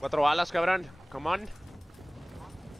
Cuatro balas, cabrón. Come on.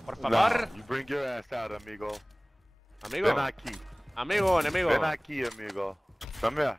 Por favor. No, you bring your ass out, amigo. Amigo. Ven aquí. Amigo, enemigo. Ven aquí, amigo. Come here.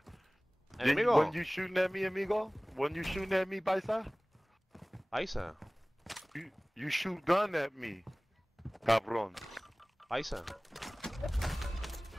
Did- Enemigo. When you shooting at me, amigo? When you shooting at me, Paisa? Paisa. You, you shoot gun at me, cabron. Paisa.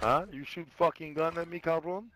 Huh? You shoot fucking gun at me, cabron?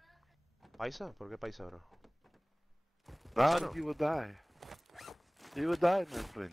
Paisa. ¿Por qué paisa, bro? Nah, no. you will die. You will die, my friend.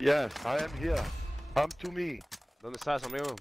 Yes, I am here. Come to me. ¿Dónde estás, amigo?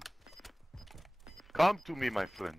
Come to me, my friend.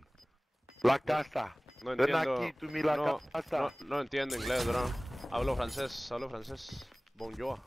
La casa. No Ven entiendo. aquí to me, la no, casa. no, no entiendo inglés, bro. Hablo francés, hablo francés. Bonjour.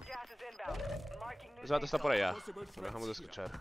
Ese vato está por allá. Lo dejamos de escuchar.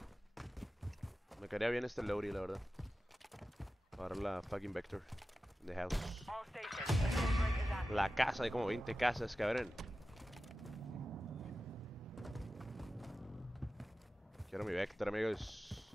Me quedaría bien este Lowry, la verdad. Para la fucking Vector. The house. La casa, hay como 20 casas, cabrón. Quiero mi Vector, amigos.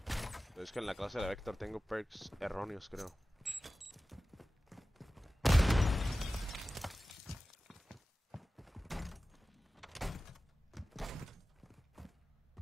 Es que en la clase de Vector tengo perks erróneos, creo.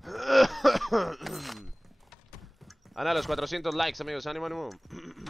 Ana, los 400 likes, amigos. Ánimo, ánimo.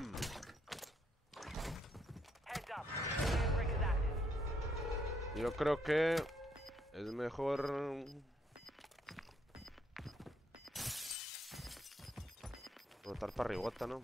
Yo creo que es mejor... Rotar para ribota, ¿no?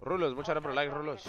Rulos, muchas gracias por el like, Rulos.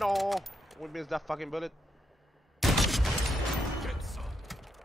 No, we missed that fucking bullet.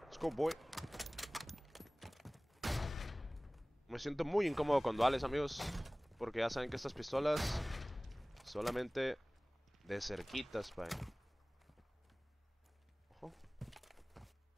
Let's boy. Me siento muy incómodo con duales, amigos. Porque ya saben que estas pistolas solamente de cerquitas, pa. Ojo.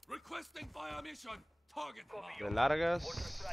Requesting fire mission. Target De largas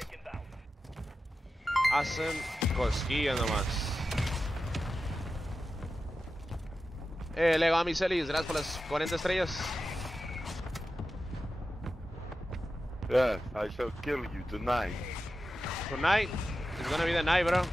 hacen cosquillas nomás. Eh, Lego Amicelis, gracias por las 40 estrellas. Yes, I shall kill you tonight. Tonight is gonna be the night, bro.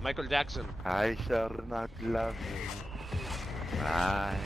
Michael Jackson. I shall not love you. I.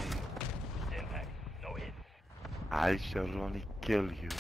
I shall only kill you.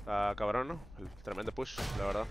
Está cabrón, ¿no? El tremendo push, la verdad.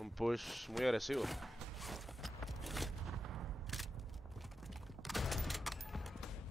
Un push muy agresivo.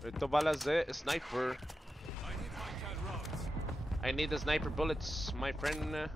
Necesito balas eh, de sniper. I need the sniper bullets, my friend.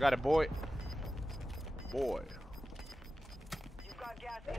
Got it, boy. Boy. You got gas in.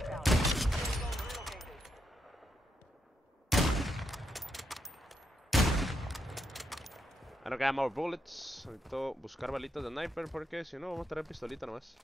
I don't got more bullets. Necesito buscar balitas de sniper porque si no vamos a traer pistolita nomás.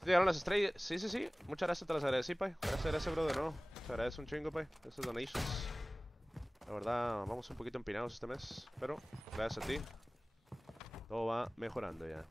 ¿Sí llegaron las estrellas? Sí, sí, sí. Muchas gracias, te las agradecí, pay. Gracias, gracias, brother. No, te agradece un chingo, pay. Esas donations. La verdad, vamos un poquito empinados este mes. Pero, gracias a ti. Todo va mejorando ya.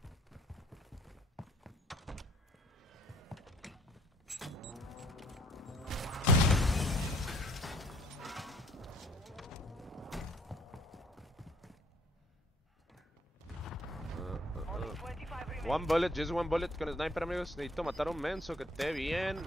One bullet, just one bullet con sniper, amigos. Necesito matar a un menso que esté bien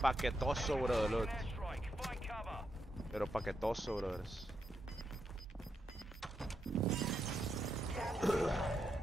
paquetoso, bro, loot. Pero paquetoso, brothers.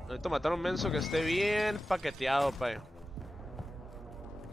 Necesito matar un menso que esté bien paqueteado, pay.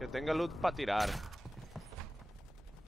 Que tenga loot para tirar.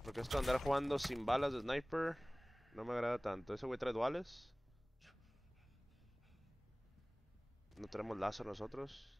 Porque esto de andar jugando sin balas de sniper no me agrada tanto. Ese güey trae duales. No tenemos láser nosotros.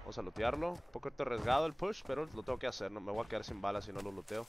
Vamos a lootearlo. Un poco arriesgado el push, pero lo tengo que hacer. No me voy a quedar sin balas si no lo looteo.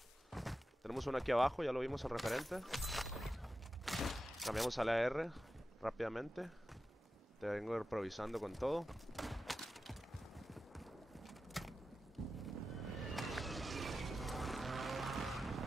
Tenemos uno aquí abajo, ya lo vimos al referente. Cambiamos a la R rápidamente. Te vengo improvisando con todo.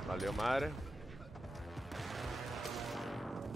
Valió madre.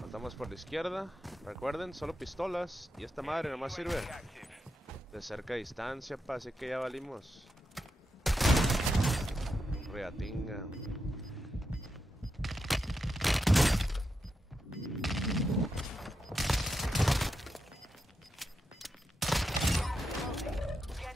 Matamos por la izquierda. Recuerden, solo pistolas. Y esta madre nomás sirve de cerca distancia, pa, así que ya valimos. Reatinga.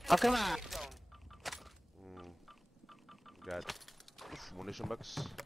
Okay, man. Mm. Got oof, munition box.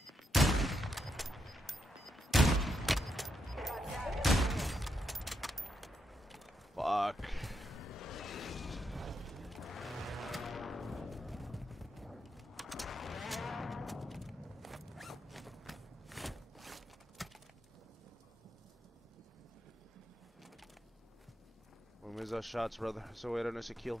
Missed our shots, brother. So era ese kill.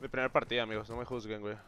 Mi primera partida, amigos. No me juzguen, güey.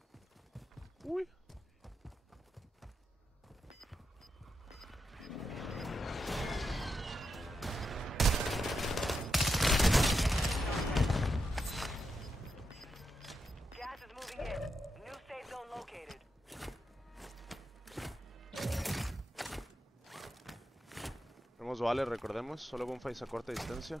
Recordemos. Solo gunfights a corta distancia.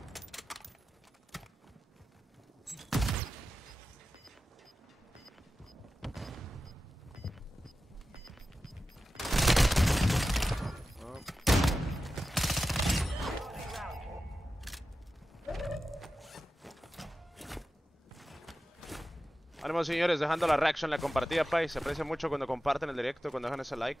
Ánimo señores, dejando la reaction, la compartida, pay. Se aprecia mucho cuando comparten el directo, cuando dejan ese like.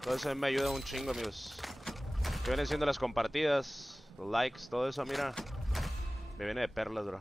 Todo eso me ayuda un chingo, amigos. Que vienen siendo las compartidas, likes, todo eso, mira. Me viene de perlas, bro.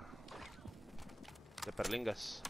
De perlingas.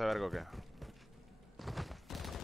A ver o qué.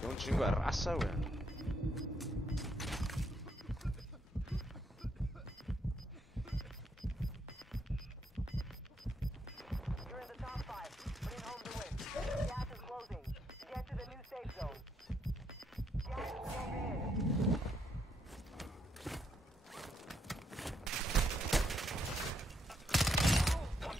Tengo un chingo de raza, güey.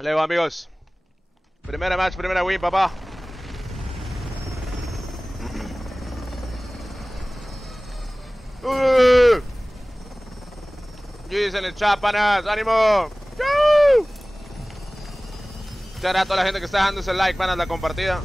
Luego, amigos. Primera match, primera win, papá. Uh. Gis en el chat, panas. ¡Ánimo! ¡Yoo! Muchas gracias a toda la gente que está dando ese like, panas, la compartida.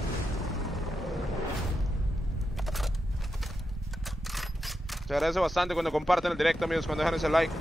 Se agradece bastante cuando comparten el directo, amigos, cuando dejan ese like.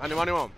Ánimo, ánimo.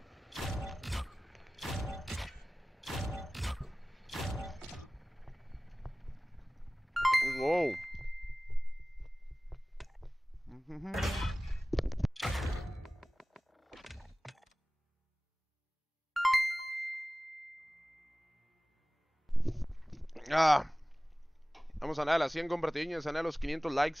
Vamos a andar a las 100 compartidiñas, a los 500 likes.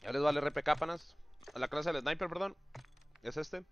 Ya les vale RPK, panas. A la clase del sniper, perdón. Es este.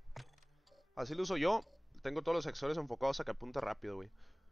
Así lo uso yo. Tengo todos los accesorios enfocados a que apunta rápido, güey.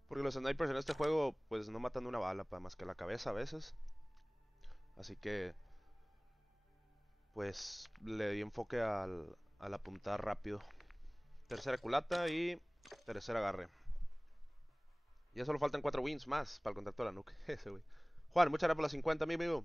Porque los snipers en este juego, pues no matan de una bala, para más que la cabeza a veces. Así que, pues le di enfoque al, al apuntar rápido. Tercera culata y tercer agarre. Ya solo faltan 4 wins más para el contacto de la nuke. Ese, güey. Juan, muchas gracias por las 50, mi amigo.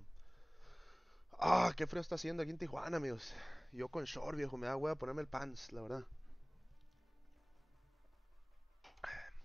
Ah, qué frío está haciendo aquí en Tijuana, amigos. Yo con short, viejo, me da hueá ponerme el pants, la verdad.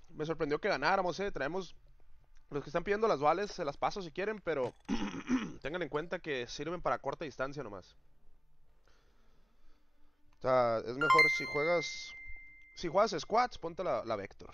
Me sorprendió que ganáramos, eh. Traemos. Los que están pidiendo las vales, se las paso si quieren, pero tengan en cuenta que sirven para corta distancia nomás. O sea, es mejor si juegas. Si juegas squats, ponte la, la Vector.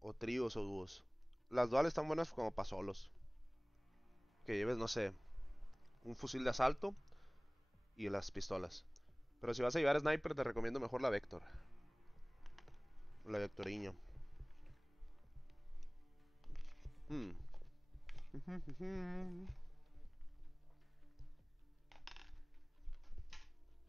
O tríos o dúos. Las duales están buenas como para solos. Que lleves, no sé, un fusil de asalto y las pistolas. Pero si vas a llevar sniper, te recomiendo mejor la Vector. La Vectoriño. Hmm.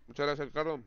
Muchas gracias, Ricardo.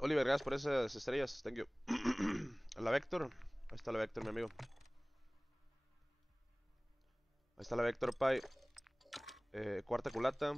Oliver, gracias por esas estrellas. Thank you. la Vector. Ahí está la Vector, mi amigo. Ahí está la Vector Pi. Eh, cuarta culata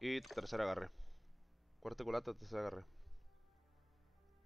y tercer agarre. Cuarta culata, tercer agarre.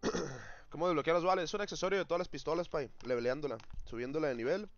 ¿Cómo desbloquear las balas? Es un accesorio de todas las pistolas, Pi. Leveleándola, subiéndola de nivel.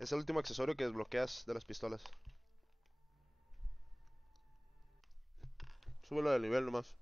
Es el último accesorio que desbloqueas de las pistolas. Súbelo de nivel nomás.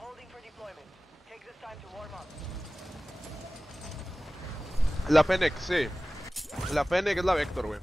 Holding for deployment. Take this time to warm up. La Fennec, sí. La Fennec es la Vector, güey.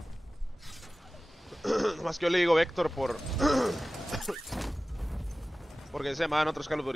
Más que yo le digo Vector por... Porque se llamaban otros Call of.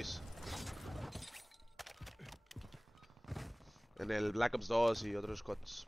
En el Black Ops 2 y otros CODs.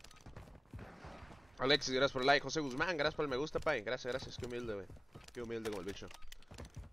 Alexis, gracias por el like. José Guzmán, gracias por el me gusta, pay. Gracias, gracias. Qué humilde, güey. Qué humilde como el bicho.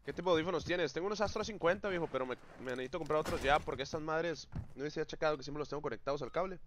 ¿Qué tipo de audífonos tienes? Tengo unos Astro 50, viejo, pero me, me necesito comprar otros ya porque estas madres... No sé si ha checado que siempre los tengo conectados al cable.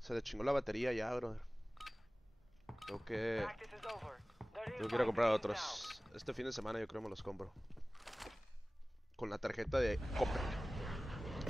Se le chingó la batería ya, brother. Tengo que... Tengo que ir a comprar otros. Este fin de semana yo creo me los compro. Con la tarjeta de Coppel.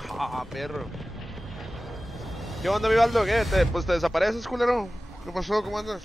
Ah, perro. ¿Qué onda, mi Baldo? ¿Qué? ¿Te, pues te desapareces, culero. ¿Qué pasó? ¿Cómo andas?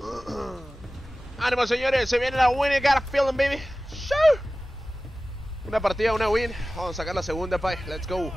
Ánimo, señores. Se viene la win. You got a feeling, baby. Una partida, una win. Vamos a sacar la segunda, pay. Let's go.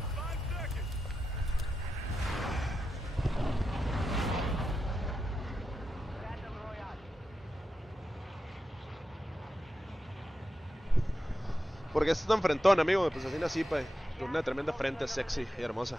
Porque esto es tan frentón, amigo. Pues así nací, pay. Con una tremenda frente sexy y hermosa.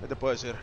¿Qué te puedo decir?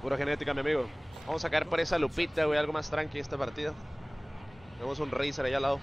Pura genética, mi amigo. Vamos a caer por esa lupita, güey. Algo más tranqui esta partida. Tenemos un Razer allá al lado.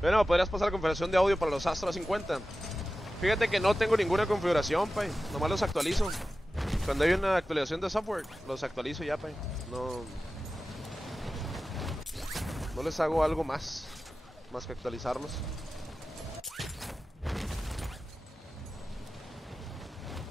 Bueno, podrías pasar la configuración de audio para los Astro 50. Fíjate que no tengo ninguna configuración, pay. Nomás los actualizo. Cuando hay una actualización de software, los actualizo ya, pay. No. No les hago algo más. Más que actualizarlos.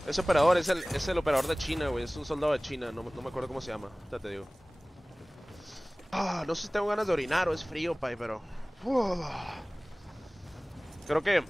Ese operador es el, es el operador de China, güey. Es un soldado de China. No, no me acuerdo cómo se llama. Ya te digo. Ah, no sé si tengo ganas de orinar o es frío, pay, pero. Uf. Creo que.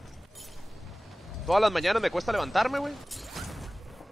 Todas las mañanas me cuesta levantarme, güey.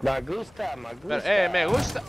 Me gusta, me Pero, gusta. eh, me gusta.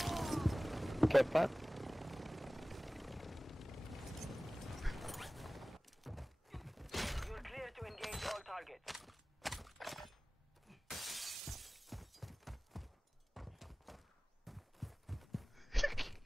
¿Qué pasa? You're clear to engage all targets.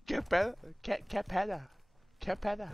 ¿Qué pedo? ¿Qué, qué pedo? ¿Qué pedo?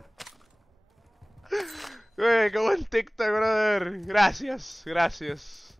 Güey, qué buen TikTok, brother. Gracias, gracias.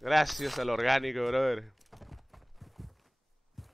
Gracias al orgánico, brother.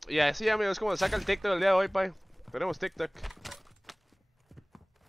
Y así, amigos, como saca el TikTok del día de hoy, pay. Tenemos TikTok.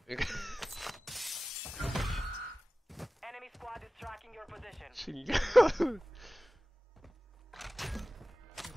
Enemy squad is tracking your position. Chingado.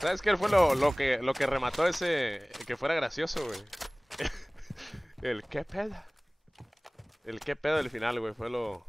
¿Sabes qué fue lo, que lo que remató ese que fuera gracioso, güey? El qué pedo. El qué pedo del final, güey, fue lo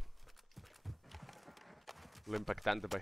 lo impactante, pay.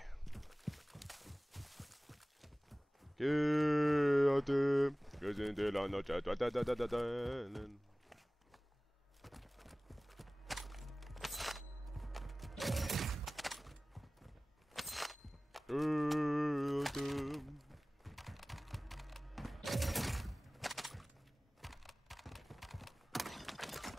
Quédate.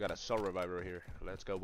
Got a soul reviver here. Let's go.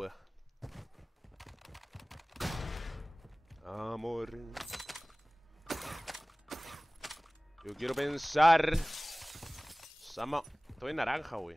Amor. Yo quiero pensar. Sama. Estoy en naranja, güey.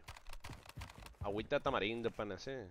Agüita tamarindo, pan, ese.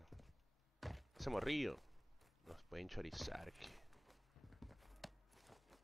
Ese morrillo. Nos pueden chorizar. aquí.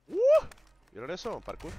¡Uh! ¿Vieron eso? Parkour.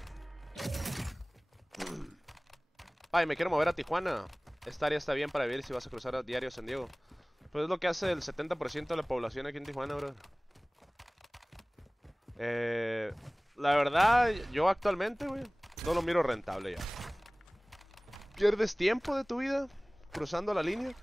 Ay, me quiero mover a Tijuana. Esta área está bien para vivir si vas a cruzar a diario San Diego. Pues es lo que hace el 70% de la población aquí en Tijuana, bro. Eh, la verdad, yo actualmente, güey, no lo miro rentable ya. Pierdes tiempo de tu vida cruzando la línea.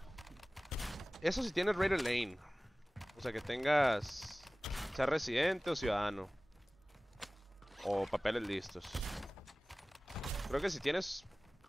Eso si tienes Raider Lane. O sea, que tengas, sea residente o ciudadano. O papeles listos. Creo que si tienes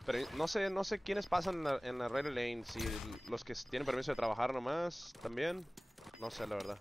pero no sé, no sé quiénes pasan en la, en la Raider Lane. Si los que tienen permiso de trabajar nomás también. No sé, la verdad.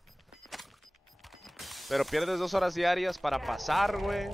Pero pierdes dos horas diarias para pasar, güey.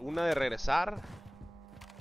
Una de regresar.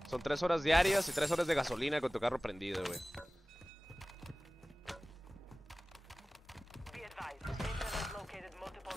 Son tres horas diarias y tres horas de gasolina con tu carro prendido, güey.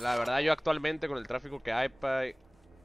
La verdad, yo actualmente con el tráfico que hay, pa,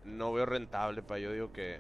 no veo rentable, pa. Yo digo que...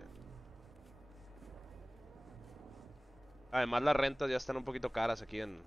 Además, las rentas ya están un poquito caras aquí en,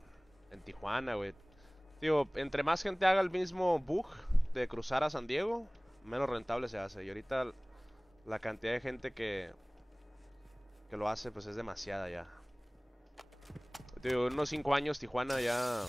Tijuana, güey. Digo, entre más gente haga el mismo bug de cruzar a San Diego, menos rentable se hace. Y ahorita la cantidad de gente que, que lo hace, pues es demasiada ya. Digo, unos 5 años Tijuana ya...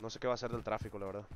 No sé qué va a hacer del tráfico, la verdad.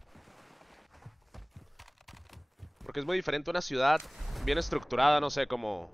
Porque es muy diferente una ciudad bien estructurada, no sé, como...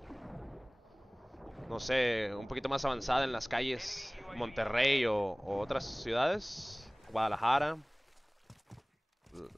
No sé, un poquito más avanzada en las calles. Monterrey o, otras ciudades. Guadalajara.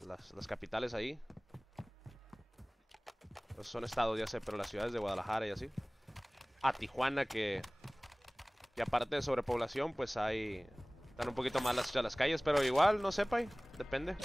Las, capitales ahí. Pues son estados, ya sé, pero las ciudades de Guadalajara y así. A Tijuana que... Que aparte de sobrepoblación, pues hay... Están un poquito más las, las calles, pero igual, no sé, pay. Depende.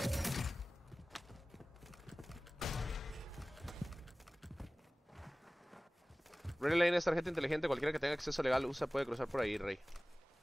Ready Lane es tarjeta inteligente, cualquiera que tenga acceso legal usa puede cruzar por ahí, rey.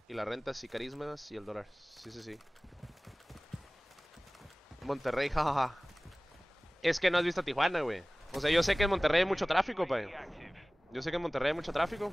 Y las rentas y carismas y el dólar. Sí, sí, sí. Monterrey, jajaja. Es que no has visto Tijuana, güey. O sea, yo sé que en Monterrey hay mucho tráfico, pa. Yo sé que en Monterrey hay mucho tráfico.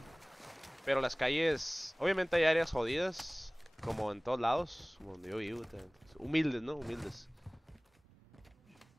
Pero las calles, obviamente hay áreas jodidas, como en todos lados, donde yo vivo. Humildes, ¿no? Humildes.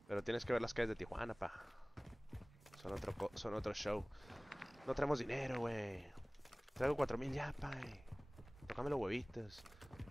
Pero tienes que ver las calles de Tijuana, pa. Son otro, son otro show. No traemos dinero, güey. Traigo 4000 ya, pay. Tócame los huevitos.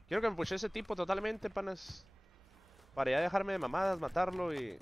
Quiero que me puche ese tipo totalmente, panas. Para ya dejarme de mamadas, matarlo y,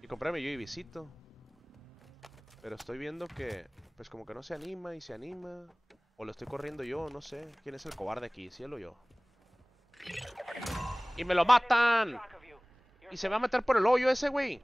y comprarme yo y visito. Pero estoy viendo que, pues como que no se anima y se anima. O lo estoy corriendo yo, no sé. ¿Quién es el cobarde aquí? ¿Si él o yo? ¡Y me lo matan! Y se va a meter por el hoyo ese, güey.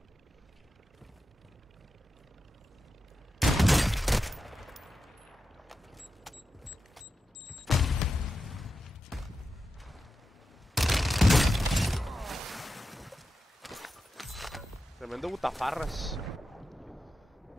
Tremendo butafarras.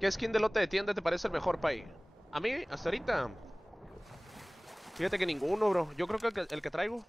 ¿Qué skin de lote de tienda te parece el mejor, pay? A mí, hasta ahorita. Fíjate que ninguno, bro. Yo creo que el que, el que traigo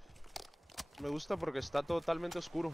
me gusta porque está totalmente oscuro.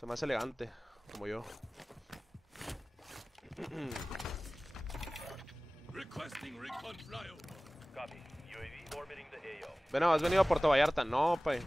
Se me hace elegante, como yo. Requesting recon flyover. Copy. UAV orbiting the AO. Bueno, has venido a Puerto Vallarta. No, pay.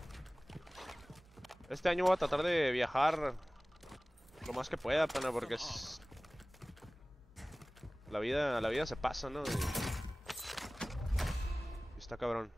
Este año voy a tratar de viajar lo más que pueda, pana, porque es... La vida, la vida se pasa, ¿no? Y... Está cabrón.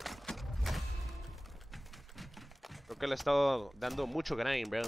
Creo que le he estado dando mucho grind, bro.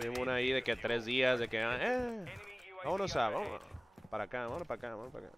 Tengo una ahí de que tres días, de que... ah, Eh, vámonos a... Vamos, para acá, vámonos para acá, vámonos para acá.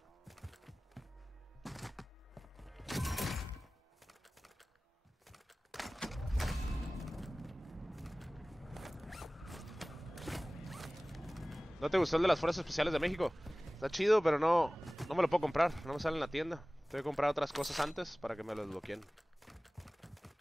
¿No te gustó el de las Fuerzas Especiales de México? Está chido, pero no, no me lo puedo comprar. No me sale en la tienda. Tengo que comprar otras cosas antes para que me lo desbloqueen.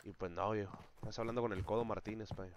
Y pues no, viejo. Estás hablando con el Codo Martínez, pa.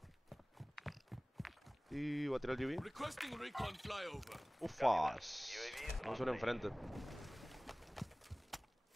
Y voy a tirar el UV. Ufas. Vamos on uno enfrente.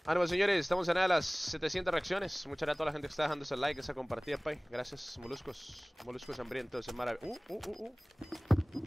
Ánimo, señores. Estamos en nada de las 700 reacciones. Muchas gracias a toda la gente que está dejando ese like, esa compartida, pay. Gracias, moluscos. Moluscos hambrientos. Es maravilloso. Uh, uh, uh, uh.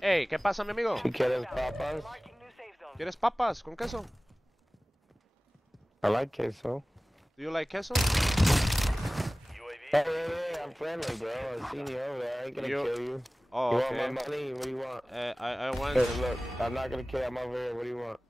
Ey, ¿qué pasa, mi amigo? Quieres papas? Marking new safe zone. ¿Quieres papas con queso? I like queso. Do you like queso? Hey, hey, hey, I'm friendly, bro. I seen you over there. I ain't gonna You- kill you. Oh, you okay. want my money? What do you want? Uh, I, I want Hey, look, I'm not gonna kill you. I'm over here. What do you want?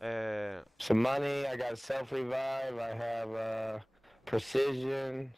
uh, Some money. I got self revive. I have uh, precision.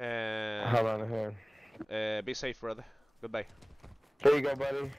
uh, Hold on here. uh, be safe, brother. Goodbye. Here you go, buddy.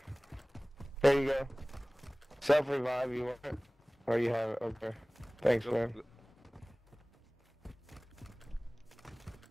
Here you go. Self revive. You want it? Or you have it? Okay. Thanks, Go- man. go-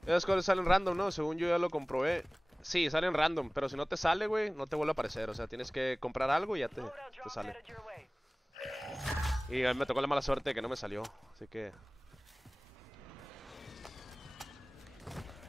Esas cosas salen random, ¿no? Según yo ya lo comprobé. Sí, salen random, pero si no te sale, güey, no te vuelve a aparecer. O sea, tienes que comprar algo y ya te, te sale. Y a mí me tocó la mala suerte de que no me salió. Así que...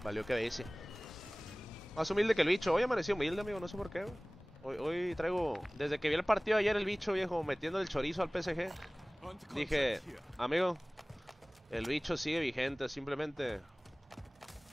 Valió que dice. Más humilde que el bicho. Hoy amanecí humilde, amigo. No sé por qué. Hoy, hoy traigo... Desde que vi el partido ayer, el bicho, viejo, metiendo el chorizo al PSG. Dije, amigo, el bicho sigue vigente, simplemente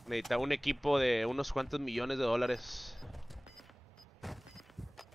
necesita un equipo de unos cuantos millones de dólares.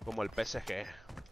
Como el PSG. Eh,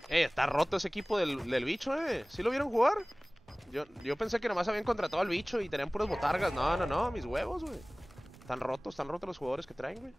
está roto ese equipo del, del bicho, eh. ¿Sí lo vieron jugar? Yo, yo pensé que nomás habían contratado al bicho y tenían puras botargas. No, no, no, mis huevos, güey. Están rotos, están rotos los jugadores que traen, güey.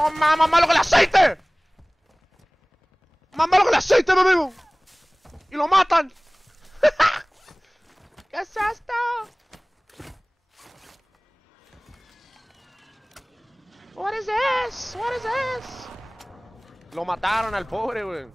¡No, mamá, malo con el aceite! ¡Más malo con el aceite, mi amigo! ¡Y lo matan! ¿Qué es esto? What is this? What is this? Lo mataron al pobre, güey.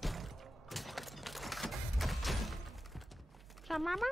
¿Chamama?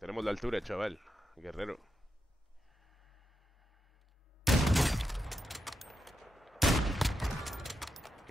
Tenemos la altura, chaval. Guerrero.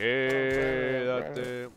Quédate.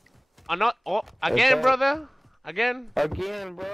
Oh, no. Oh, again, Okay. brother. Again. Again, bro.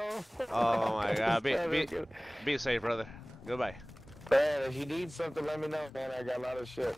Oh my god. Be, safe, brother. Goodbye. Man, if you need something, let me know, man. I got a lot of shit.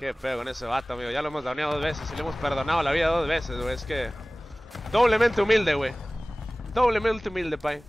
Qué feo con ese vato, amigo. Ya lo hemos dañado dos veces y le hemos perdonado la vida dos veces, güey. Es que. Doblemente humilde, güey. Doblemente humilde, pay.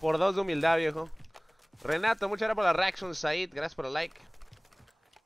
Por dos de humildad, viejo. Renato, muchas gracias por la reaction. Said, gracias por el like.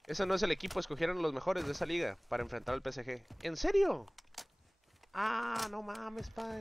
Ese no es el equipo, escogieron los mejores de esa liga para enfrentar al PSG. ¿En serio? Ah, no mames, pay.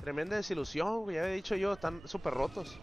Tremenda desilusión, güey. Ya había dicho yo, están súper rotos.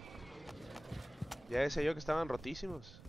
Ya decía yo que estaban rotísimos.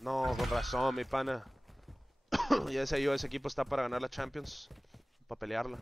No, con razón, mi pana. ya decía yo, ese equipo está para ganar la Champions. Para pelearla.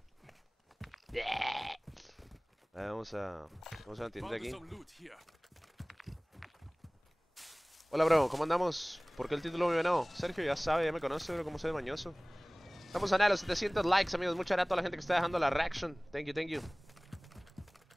Vamos a... Vamos a entender Found aquí. Hola, bro, ¿cómo andamos? ¿Por qué el título muy venado? Sergio ya sabe, ya me conoce, bro, cómo soy mañoso. Estamos a nada los 700 likes, amigos. Muchas gracias a toda la gente que está dejando la reaction. Thank you, thank you.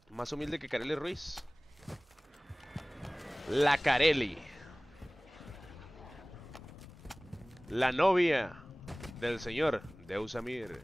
Más humilde que Carelli Ruiz. La Carelli. La novia del señor Deusamir.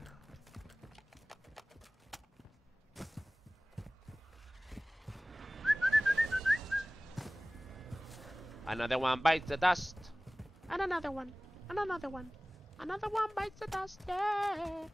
Another one bites the dust. And another one. And another one. Another one bites the dust. Yeah.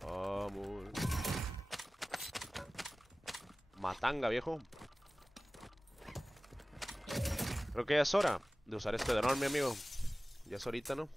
Vamos. Matanga, viejo. Creo que ya es hora de usar este dron, mi amigo. Ya es ahorita, ¿no?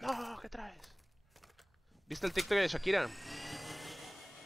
No, ¿qué traes? ¿Viste el TikTok de Shakira?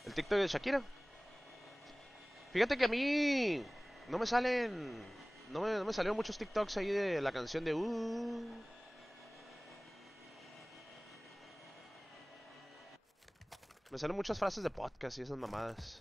¿El TikTok de Shakira? Fíjate que a mí no me salen... No me, salieron muchos TikToks ahí de la canción de... Uh. Me salen muchas frases de podcast y esas mamadas.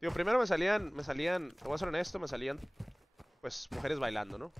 Digo, primero me salían, me salían, te voy a ser honesto, me salían, pues, mujeres bailando, ¿no?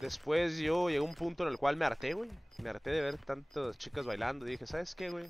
Después yo llegué a un punto en el cual me harté, güey. Me harté de ver tantas chicas bailando y dije, ¿sabes qué, güey?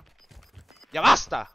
¡Ya basta!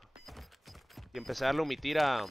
Y empecé a darle omitir a,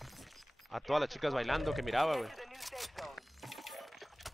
a todas las chicas bailando que miraba, güey.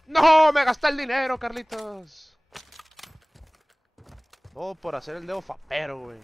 ¡No! ¡Me gasté el dinero, Carlitos! Todo por hacer el dedo fapero, güey.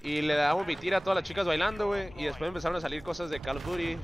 Y le daba omitir a todas las chicas bailando, güey. Y después empezaron a salir cosas de Call of Duty.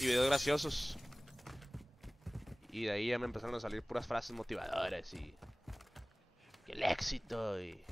Y videos graciosos. Y de ahí ya me empezaron a salir puras frases motivadoras y... Que el éxito y...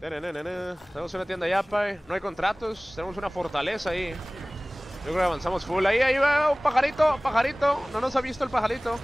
Tenemos una tienda ya, pay. No hay contratos. Tenemos una fortaleza ahí. Yo creo que avanzamos full. Ahí, ahí va un pajarito, pajarito. No nos ha visto el pajarito.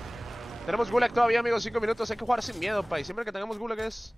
Tenemos Gulag todavía, amigos. Cinco minutos. Hay que jugar sin miedo, pay. Siempre que tengamos Gulag es...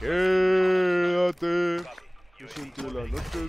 Quédate. Yo la noche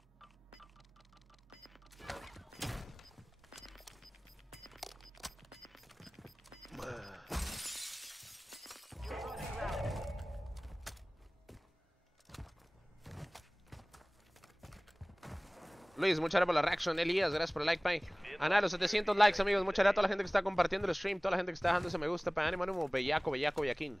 Luis, muchas gracias por la reaction. Elías, gracias por el like, pay. Ana, los 700 likes, amigos. Muchas gracias a toda la gente que está compartiendo el stream. Toda la gente que está dejando ese me gusta. Para ánimo, ánimo. Bellaco, bellaco, bellaquín.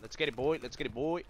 Let's get it, boy. Let's get it, boy.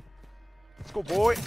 Let's go, boy. What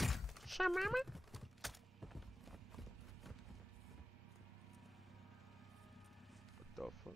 the fuck?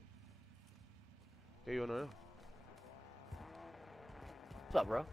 ¿Qué yo no? What's up, bro?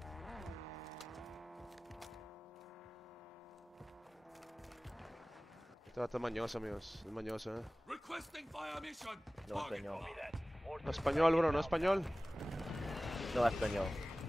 Este vato es mañoso, amigos. Es mañoso, eh. Requesting fire mission. No español. No español, bro. No español. No español.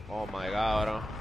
Oh my god, bro.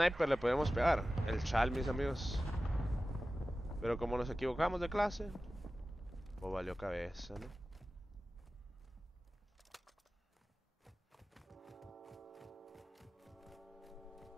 Sniper le podemos pegar. El chal, mis amigos. Pero como nos equivocamos de clase, pues valió cabeza, ¿no?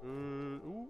Mm, uh.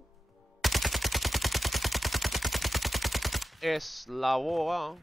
Es la boa.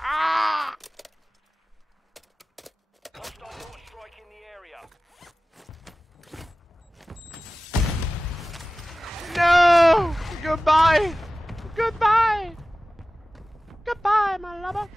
¡Ah! Hostile mortar strike in the area. No! Goodbye! Goodbye! Goodbye, my lover!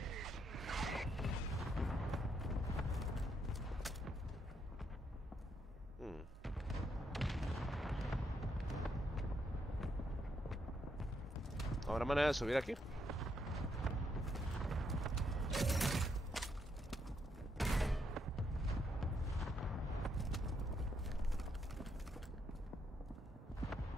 Hmm. ¿Habrá manera de subir aquí?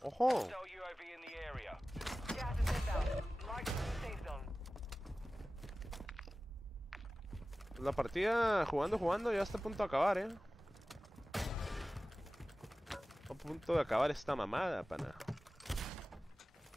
Ojo. Hostile UAV in the area. Gas is inbound. Mark the new safe zone. La partida jugando, jugando ya está a punto de acabar, eh. A punto de acabar esta mamada, pana.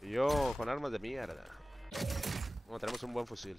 Y yo con armas de mierda. Bueno, tenemos un buen fusil.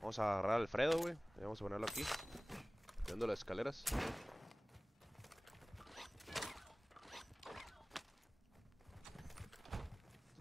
Vamos a agarrar a Alfredo, güey. Vamos a ponerlo aquí. Viendo las escaleras.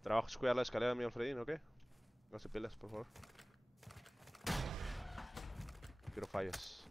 Trabajo es cuidar la escalera, mi Alfredín, ¿ok? No se pilas, por favor. No quiero fallas.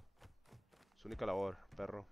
Su única labor, perro.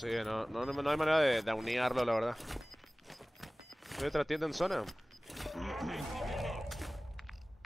Sí, no, no, no, hay manera de, uniarlo, la verdad. Hay otra tienda en zona.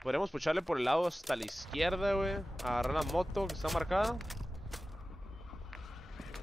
Podríamos pucharle por el lado hasta la izquierda, güey. Agarrar la moto que está marcada.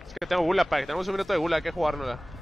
Es que tengo gula, pa. Tenemos un minuto de gula, hay que jugárnosla.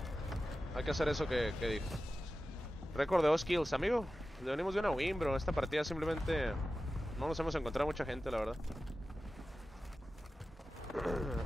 Hay que hacer eso que, dijo. Récord de dos kills, amigo. Venimos de una win, bro. Esta partida simplemente... No nos hemos encontrado mucha gente, la verdad.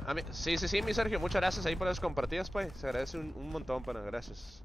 Sí, sí, sí, mi Sergio. Muchas gracias ahí por las compartidas, pues. Se agradece un, montón, pana. Gracias.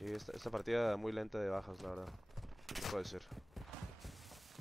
Sí, esta, partida muy lenta de bajas, la verdad. ¿Qué te puedo decir?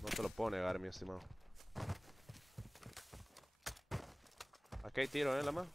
No te lo puedo negar, mi estimado. Aquí hay tiro, ¿eh, Lama?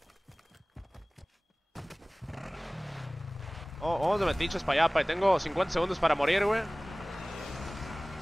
Oh, vamos de metiches para allá, pa. Tengo 50 segundos para morir, güey.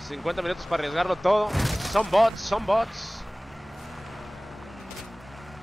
50 minutos para arriesgarlo todo. Son bots, son bots.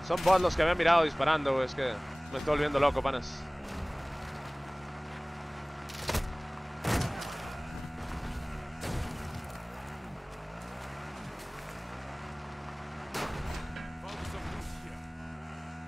Son bots los que habían mirado disparando, güey. Es que me estoy volviendo loco, panas.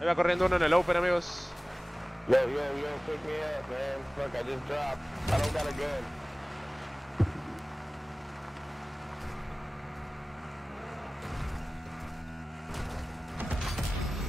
Ahí va corriendo uno en el open, amigos. Yo, yo, yo, pick me up, man. Fuck, I just dropped. I don't got a gun.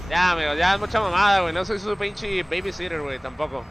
Ya, amigos, ya es mucha mamada, güey. No soy su pinche babysitter, güey, tampoco.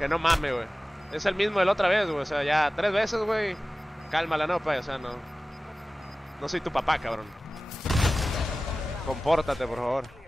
Que no mame, güey. Es el mismo de la otra vez, güey. O sea, ya tres veces, güey. Cálmala, no, pa. O sea, no. No soy tu papá, cabrón. Compórtate, por favor.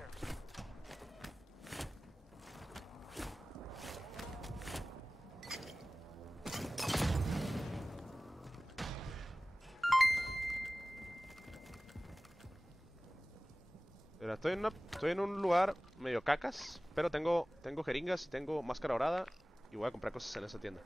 Estoy en, un lugar medio cacas, pero tengo, tengo jeringas y tengo máscara dorada y voy a comprar cosas en esa tienda.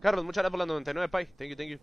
Carlos, muchas gracias por la 99, Pai. Thank you, thank you.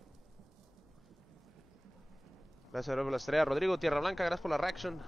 Gracias por la estrella. Rodrigo, Tierra Blanca, gracias por la reaction.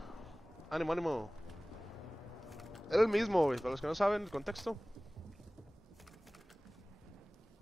Ánimo, ánimo. Era el mismo. Para los que no saben el contexto.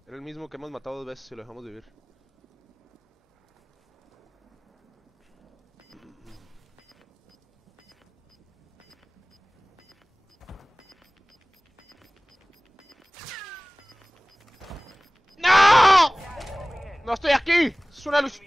Era el mismo que hemos matado dos veces y lo dejamos vivir. ¡No! ¡No estoy aquí! Es una luz.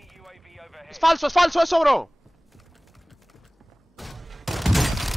¡Es falso, es falso eso, bro!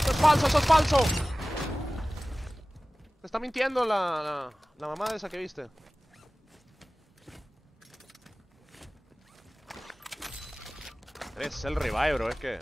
¡Eso es falso, eso es falso! Te está mintiendo la, la, la mamá esa que viste. Es el revive, bro, es que...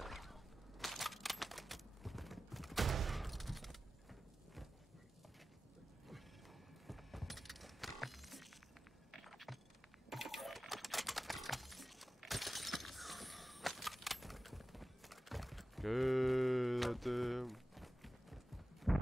Quédate.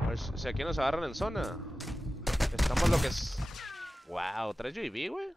A ver si si aquí nos agarran en zona. Estamos lo que es. Wow, 3 UAV, güey.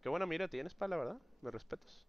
Qué buena mira tienes, pa, la verdad. Me respetas.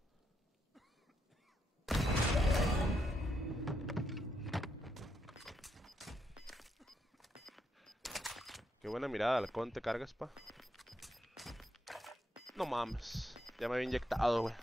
Qué buena mirada, halcón, te cargas, pa. No mames. Ya me había inyectado, güey.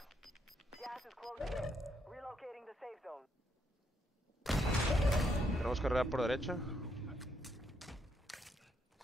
Tenemos que por derecha.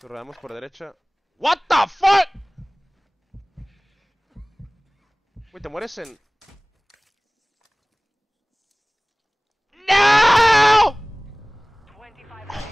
Si rodeamos por derecha. What the fuck? Güey, te mueres en. ¡No! 25 minutes.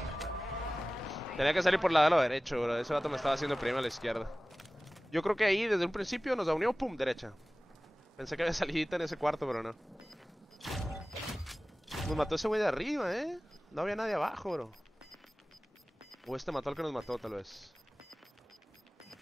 Tenía que salir por la de lo derecho, bro. Ese vato me estaba haciendo prima a la izquierda. Yo creo que ahí desde un principio nos unió, pum, derecha. Pensé que había salidita en ese cuarto, pero no. Nos mató ese güey de arriba, eh. No había nadie abajo, bro. O este mató al que nos mató, tal vez.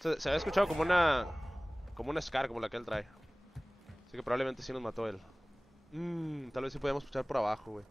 Se, había escuchado como una. Como una Scar, como la que él trae. Así que probablemente sí nos mató él. Mmm, tal vez sí podíamos escuchar por abajo, güey.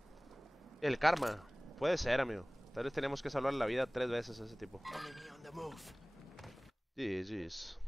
El karma. Puede ser, amigo. Tal vez teníamos que salvar la vida tres veces a ese tipo. GG's.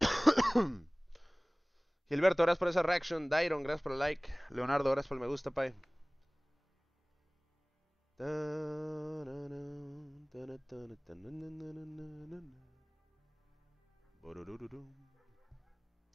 Gilberto, gracias por esa reaction. Dairon, gracias por el like. Leonardo, gracias por el me gusta, pay.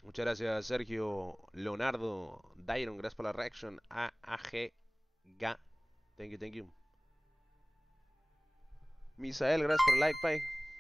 Muchas gracias, Sergio. Leonardo, Dairon, gracias por la reaction. AAG Ga. Thank you, thank you. Misael, gracias por el like, pay.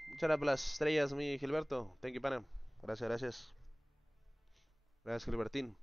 Muchas gracias por las estrellas, mi Gilberto. Thank you, pana. Gracias, gracias. Gracias, Gilbertín.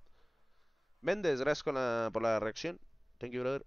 Méndez, gracias con la- por la reacción. Thank you, brother.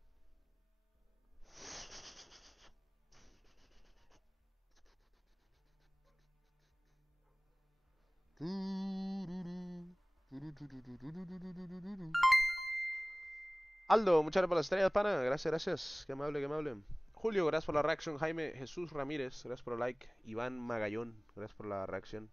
Aldo, muchas gracias por las estrellas, pana. Gracias, gracias. Qué amable, qué amable. Julio, gracias por la reacción. Jaime Jesús Ramírez, gracias por el like. Iván Magallón, gracias por la reacción.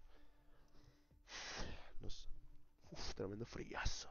Nos- Uf, tremendo friazo.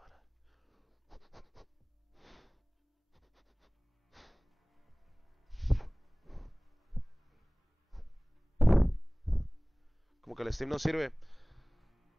Como que el Steam no sirve.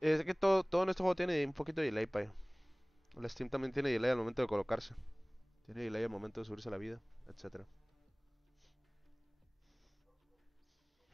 Es que todo, todo en este juego tiene un poquito de delay, pay. El Steam también tiene delay al momento de colocarse. Tiene delay al momento de subirse la vida, etcétera.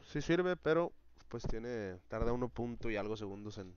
Sí sirve, pero pues tiene tarda uno punto y algo segundos en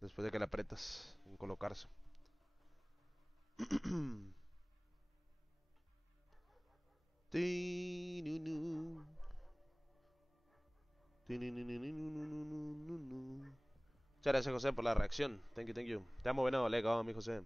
después de que le apretas en colocarse. Muchas gracias, José, por la reacción. Thank you, thank you. Te amo, venado, legado, mi José.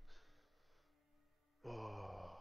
Oh.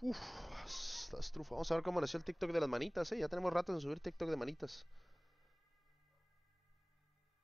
Uf, estrufa. Vamos a ver cómo nació el TikTok de las manitas, eh. Ya tenemos rato en subir TikTok de manitas.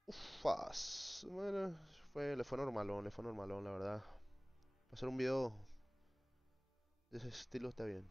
Ufas. Bueno, le fue normalón, le fue normalón, la verdad. Hacer un video de ese estilo está bien.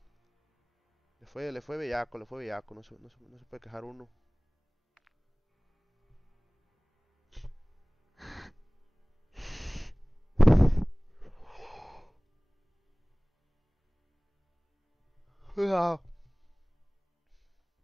Le fue, le fue bellaco, le fue bellaco. No se, no se, no se puede quejar uno.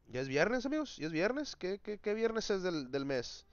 Ya es viernes, amigos. Ya es viernes. ¿Qué, qué, qué viernes es del, del mes?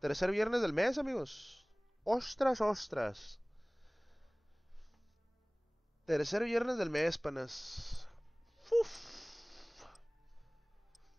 Tercer viernes del mes, amigos. Ostras, ostras. Tercer viernes del mes, panas. Uf.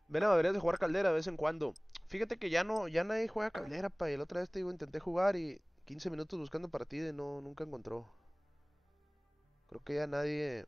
Ven a deberías de jugar caldera de vez en cuando. Fíjate que ya no, ya nadie juega caldera, pa. Y la otra vez te digo, intenté jugar y 15 minutos buscando partida y no, nunca encontró. Creo que ya nadie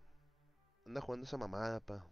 anda jugando esa mamada, pa.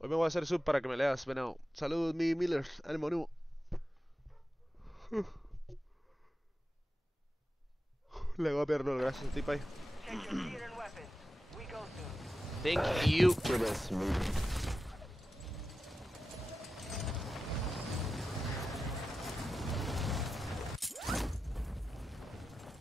Hoy me voy a hacer sub para que me leas, venado. Saludos, mi Miller. Ánimo, ánimo. Le voy a perder gracias, tipa. Thank you.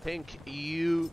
Thank you.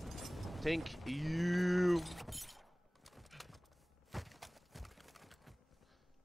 Thank you.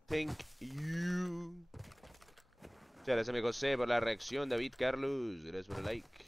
Thank you. Gracias, amigo por la reacción. David Carlos, gracias por el like.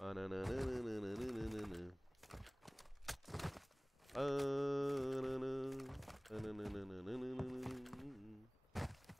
Ah, na, na, na, ¿Te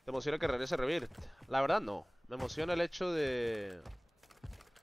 emociona que regrese Revir? La verdad no. Me emociona el hecho de...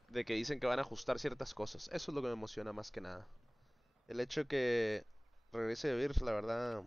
De que dicen que van a ajustar ciertas cosas. Eso es lo que me emociona más que nada. El hecho que regrese Revir, la verdad...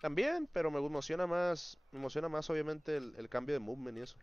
También, pero me emociona más... Me emociona más obviamente el, el cambio de movement y eso.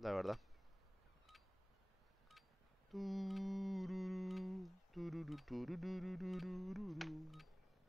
La verdad.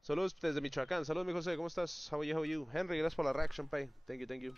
Saludos desde Michoacán. Saludos, mi José. ¿Cómo estás? How are you? How are you? Henry, gracias por la reaction, pay. Thank you, thank you.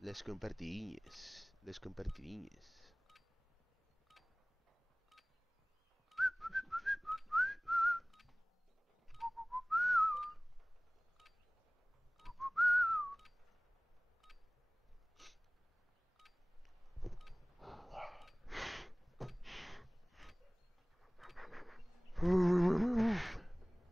Les compartiñes. Les compartiñes.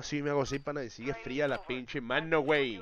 Así, me hago así, pana, y sigue fría la pinche mano, güey.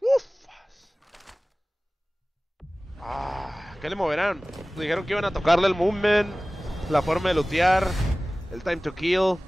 Ufas. Ah, ¿qué le moverán? Dijeron que iban a tocarle el movement, la forma de lootear, el time to kill.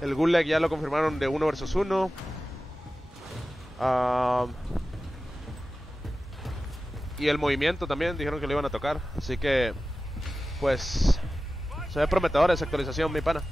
El gulag ya lo confirmaron de 1 versus 1. Ah, y el movimiento también dijeron que lo iban a tocar. Así que, pues, se ve prometedor esa actualización, mi pana.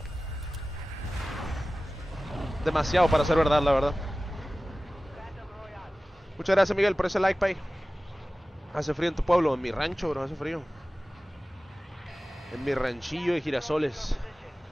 Demasiado para ser verdad, la verdad. Muchas gracias, Miguel, por ese like, pay. Hace frío en tu pueblo, en mi rancho, bro, hace frío. En mi ranchillo de girasoles.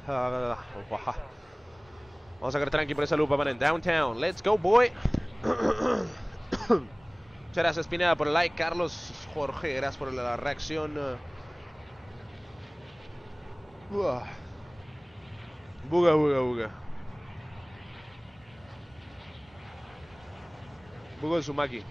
Vamos a sacar tranqui por esa lupa, man, en downtown. Let's go, boy. Muchas gracias, Pineda, por el like. Carlos, Jorge, gracias por la reacción. Buga, buga, buga. Buga de Sumaki.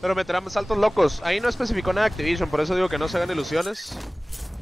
Pero meterán saltos locos. Ahí no especificó nada Activision, por eso digo que no se hagan ilusiones.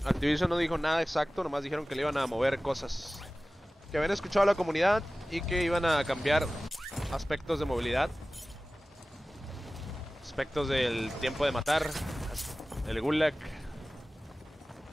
Activision no dijo nada exacto, nomás dijeron que le iban a mover cosas. Que habían escuchado a la comunidad y que iban a cambiar aspectos de movilidad. Aspectos del tiempo de matar. El gulag.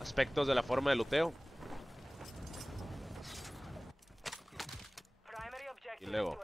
Aspectos de la forma de luteo. Y luego.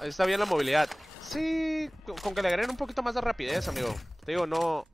Ahí está bien la movilidad. Sí, con, que le agreguen un poquito más de rapidez, amigo. Te digo, no.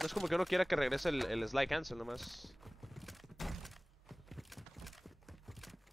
No es como que uno quiera que regrese el, el slide cancel, nomás.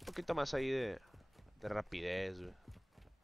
Un poquito más ahí de, de rapidez, güey.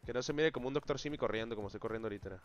Que no se mire como un Doctor Simi corriendo, como estoy corriendo ahorita.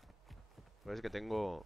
Parece que tengo.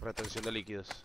Retención de líquidos.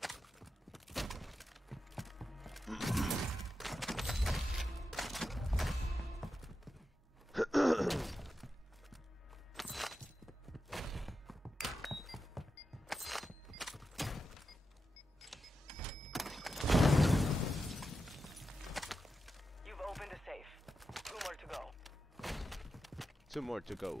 To go.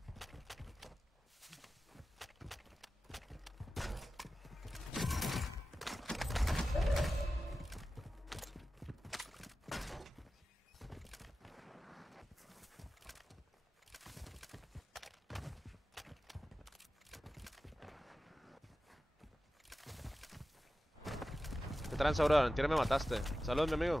Tranza, bro? Me mataste. Saludos, mi amigo.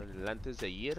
El antes de ayer.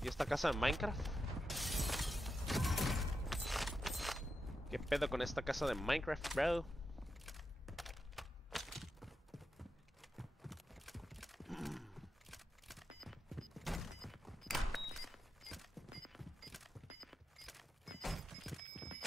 ¿Y esta casa de Minecraft? ¿Qué pedo con esta casa de Minecraft, bro?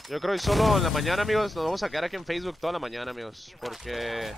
Yo creo que solo en la mañana, amigos, nos vamos a quedar aquí en Facebook toda la mañana, amigos. Porque...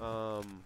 Um,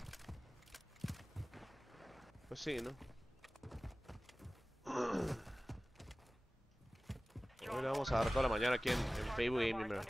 pues sí, ¿no? Hoy le vamos a dar toda la mañana aquí en, en Facebook Gaming, bro.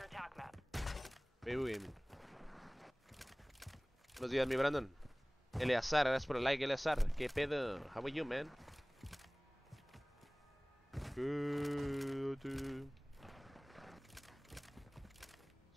Facebook Gaming. Buenos días, mi Brandon. Eleazar, gracias por el like, Eleazar. ¿Qué pedo? How are you, man?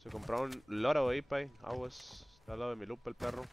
Se compraron loro ahí, pay. Aguas. Está al lado de mi lupa el perro.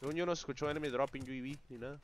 Según yo no escuchó enemy dropping UAV ni nada.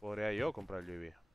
Podría yo comprar el UAV.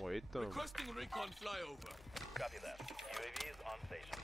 Huevito. Requesting recon flyover. Copy that. UAV is on station.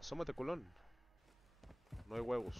Asómate, culón. No hay huevos.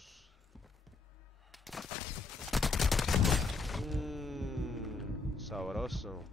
Mmm, sabroso.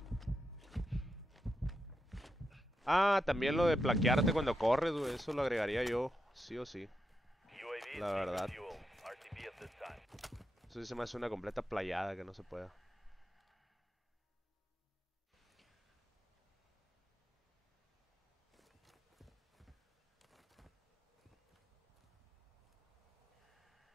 Ah, también lo de plaquearte cuando corres, güey. Eso lo agregaría yo, sí o sí. UAV La verdad. fuel. RTB at this time. Eso sí se me hace una completa playada que no se pueda.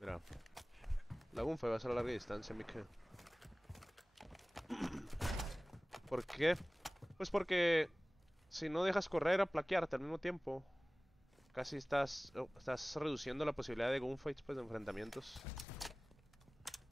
Mira, la Gunfa va a ser a larga distancia, Mike. ¿Por qué? Pues porque si no dejas correr a plaquearte al mismo tiempo, casi estás, oh, estás reduciendo la posibilidad de gunfights, pues de enfrentamientos.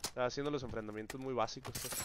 Estás haciendo los enfrentamientos muy básicos, pues.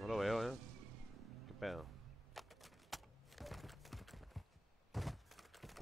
No lo veo, eh. ¿Qué pedo?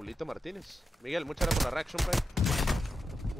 Culito Martínez. Miguel, muchas gracias por la reaction, pues.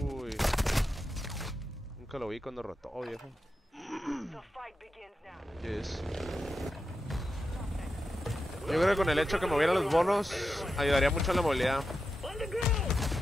Uy. Nunca lo vi cuando rotó, viejo. The fight begins now. ¿Qué es? Yo creo que con el hecho que movieran los bonos ayudaría mucho en la movilidad.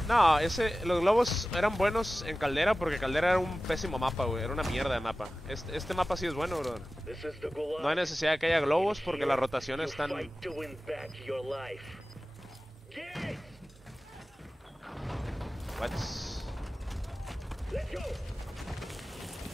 No, ese, los globos eran buenos en Caldera porque Caldera era un pésimo mapa, güey. Era una mierda de mapa. Este, este mapa sí es bueno, bro. No hay necesidad de que haya globos porque las rotaciones están...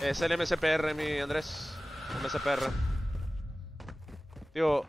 Es el MCPR, mi Andrés. MCPR. Digo,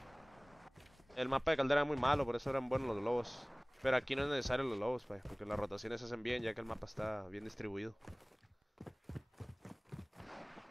el mapa de caldera era muy malo, por eso eran buenos los globos. Pero aquí no es necesario los globos, pues, porque las rotaciones se hacen bien ya que el mapa está bien distribuido.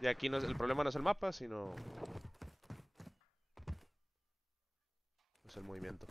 Y aquí no el problema no es el mapa, sino... Es el movimiento.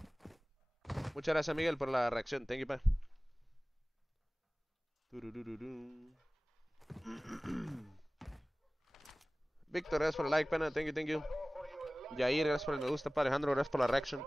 Muchas gracias, Miguel, por la reacción. Thank you. Víctor, gracias por el like, pana. Thank you, thank you. Yair, gracias por el me gusta. Pa. Alejandro, gracias por la reaction.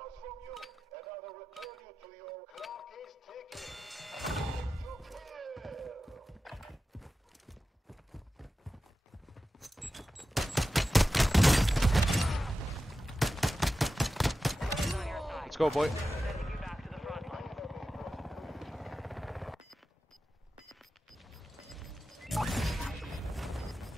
Let's go, boy.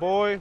Boy.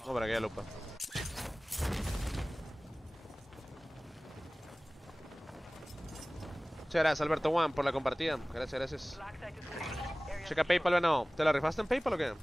Vamos para aquella lupa. Muchas gracias, Alberto Juan, por la compartida. Gracias, gracias. Checa PayPal, bueno. ¿Te la rifaste en PayPal o qué?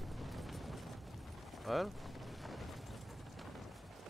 A ver.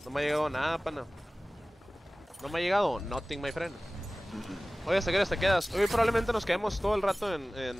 No me ha llegado nada, pana. No me ha llegado nothing, my friend. Oye, hasta horas te quedas. Hoy probablemente nos quedemos todo el rato en, en,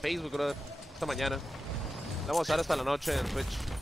Facebook, brother. Esta mañana. Vamos a usar hasta la noche en Twitch.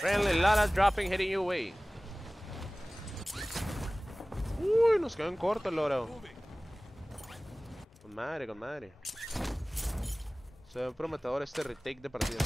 Friendly Lala dropping, hitting you away. Uy, nos quedó en corto el loro. Con madre, con madre. Se ve prometedor este retake de partida.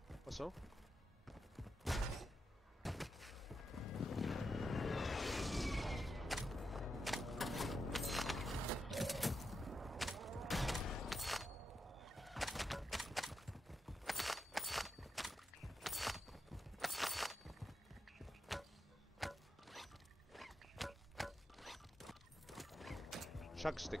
chuck ah, stick.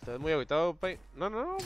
Estás muy aguitado, Pai. No, no, no.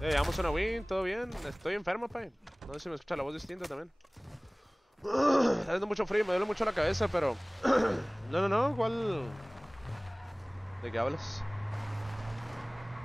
Ya una win, todo bien. Estoy enfermo, Pai. No sé si me escucha la voz distinta también. Ah, está dando mucho frío, me duele mucho la cabeza, pero... No, no, no, ¿De qué hablas?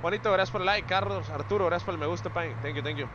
Juanito, gracias por el like. Carlos, Arturo, gracias por el me gusta. Thank you, thank you.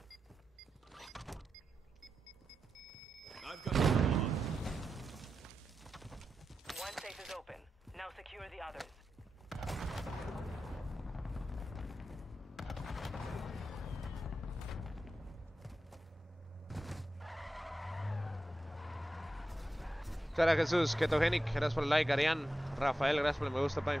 Sara Jesús, Ketogenic, gracias por el like. Arián, Rafael, gracias por el me gusta, pay.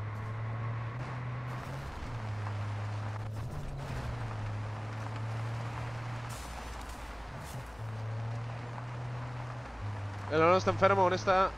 El no está enfermo, aún está.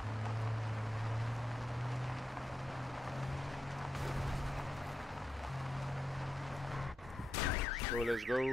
Let's go. You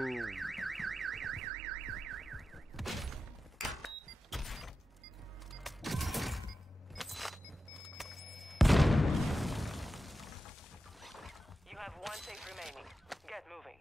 have one safe remaining. Get moving.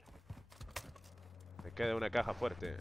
Me queda una caja fuerte.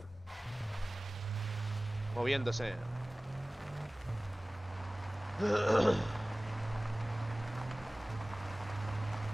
Moviéndose.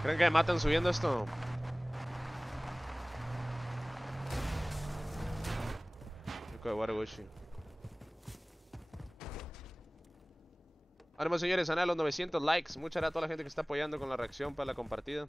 ¿Creen que me matan subiendo esto? Yuko de Waraguchi. Ánimo señores, a los 900 likes. Muchas gracias a toda la gente que está apoyando con la reacción para la compartida.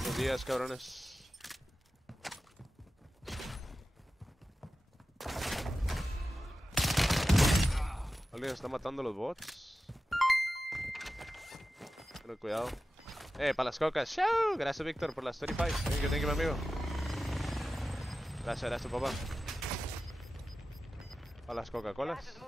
Buenos días, cabrones. Alguien está matando los bots. Ten cuidado. Eh, para las cocas. Gracias, Víctor, por las 35. Thank you, thank you, mi amigo. Gracias, gracias, papá. Para las Coca-Colas.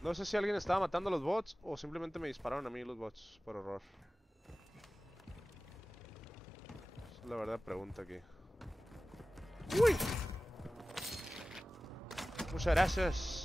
No sé si alguien estaba matando a los bots o simplemente me dispararon a mí los bots por error. Esa es la verdad pregunta aquí. ¡Uy! Muchas gracias.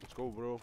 Let's go, bro.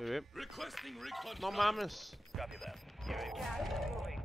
Muy bien. Requesting recon. No mames. Copy that. Gas is moving.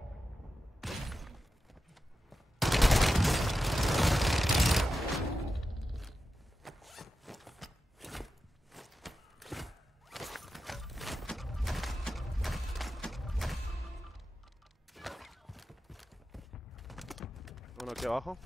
Uno aquí abajo.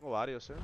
O varios, eh.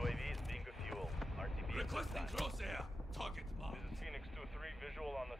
UAV is being refueled. RTB at this Requesting time. crosshair. Target marked. This is Phoenix 2-3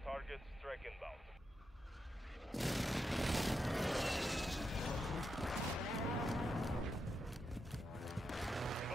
visual on the target. Strike inbound.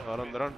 Dron, dron.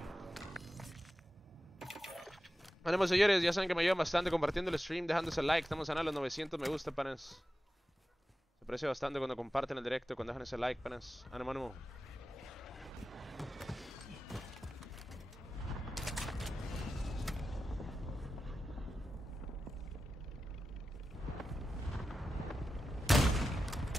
Señores, ya saben que me ayudan bastante compartiendo el stream, dejándose like, estamos a los 900 me gusta, panes. Se aprecia bastante cuando comparten el directo, cuando dejan ese like, panes. Ánimo, ánimo.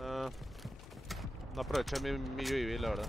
Ah, no aproveché mi, mi UAV, la verdad.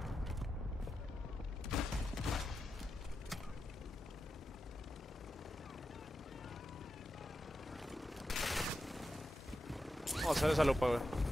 Vamos a hacer esa lupa, güey.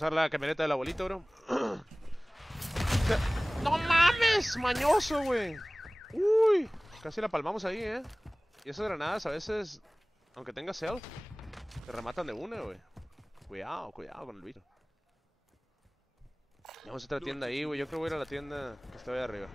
Ver la camioneta del abuelito, bro. ¡No mames! ¡Mañoso, güey! ¡Uy! Casi la palmamos ahí, ¿eh? Y esas granadas a veces, aunque tenga self, te rematan de una, güey. Cuidado, cuidado con el virus. Vamos a otra tienda ahí, güey. Yo creo que voy a ir a la tienda que está ahí arriba.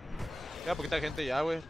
Queda poquita gente ya, güey.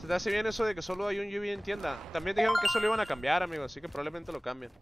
Se te hace bien eso de que solo hay un UV en tienda. También dijeron que eso lo iban a cambiar, amigo. Así que probablemente lo cambien.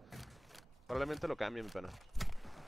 Probablemente lo cambien, mi pana.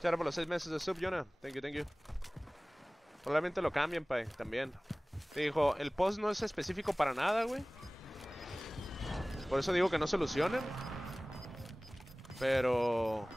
Muchas por los seis meses de sub, Jonah. Thank you, thank you. Probablemente lo cambien, pay. También. Dijo, el post no es específico para nada, güey. Por eso digo que no solucionen. Pero...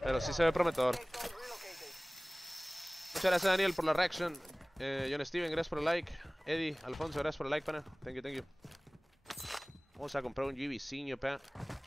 Pero sí se ve prometedor. Muchas gracias, Daniel, por la reaction. Eh, John Steven, gracias por el like. Eddie, Alfonso, gracias por el like, pana. Thank you, thank you. Vamos a comprar un GBC, pa.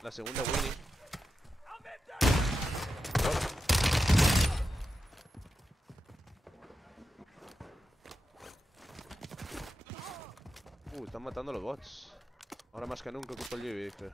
La segunda Winnie. Uh, están matando a los bots. Ahora más que nunca ocupo el GB, creo.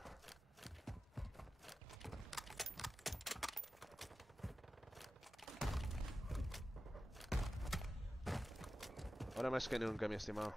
Ahora más que nunca, mi estimado.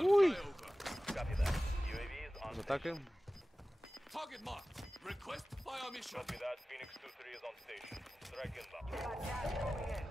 Uy. flyover. Copy that. On mission. Copy. Phoenix 2-3 is on station. Strike inbound. Got gas moving in.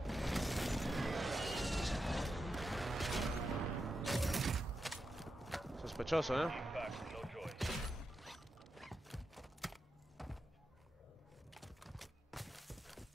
Sospechoso, ¿eh? Impact, no joy.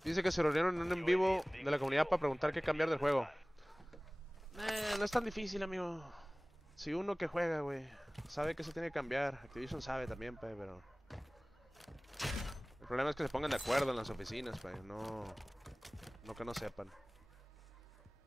Dice que se reunieron en un en vivo de la comunidad para preguntar qué cambiar del juego. Eh, no es tan difícil, amigo. Si uno que juega, güey, sabe que se tiene que cambiar. Activision sabe también, pe, pero... El problema es que se pongan de acuerdo en las oficinas, pe, no... No que no sepan.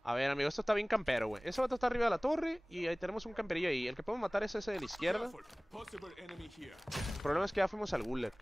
A ver, amigo, esto está bien campero, güey. Ese vato está arriba de la torre y ahí tenemos un camperillo ahí. El que podemos matar es ese de la izquierda. El problema es que ya fuimos al gulag.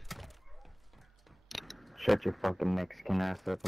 Shut your fucking Mexican ass up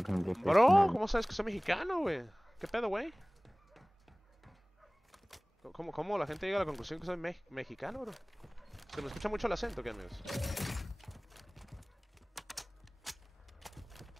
Bro. ¿cómo sabes que soy mexicano, güey? ¿Qué pedo, güey? ¿Cómo, ¿Cómo la gente llega a la conclusión que soy me- mexicano, bro? Se me escucha mucho el acento, ¿qué, amigos?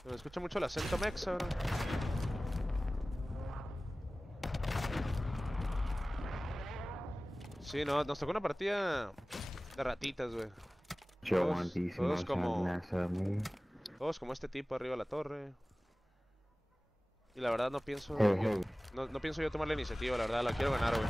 Me escucha mucho el acento mexa, bro. Sí, no, nos tocó una partida de ratitas, güey. Todos- todos como-. Todos como este tipo arriba de la torre. Y la verdad no pienso... Hey, yo- hey. No, no pienso yo tomar la iniciativa, la verdad, la quiero ganar, güey.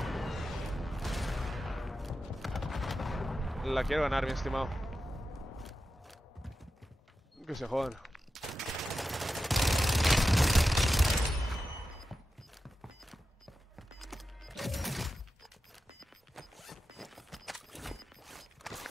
La quiero ganar, mi estimado. Que se jodan.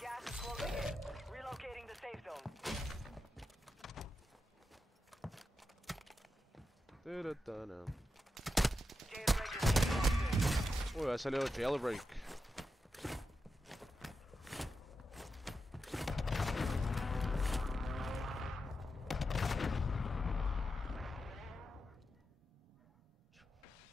Gas is closing in. Relocating the safe zone. Turutana. Jailbreak is being salido jailbreak.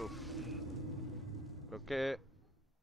Uf. Creo que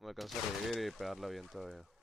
me alcanza a revivir y pegarla bien todavía.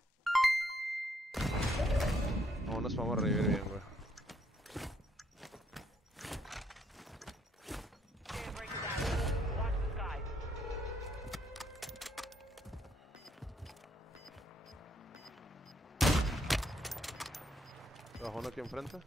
Aquí enfrente.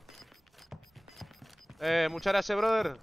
Eh, muchas gracias, brother.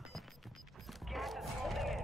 Closing in.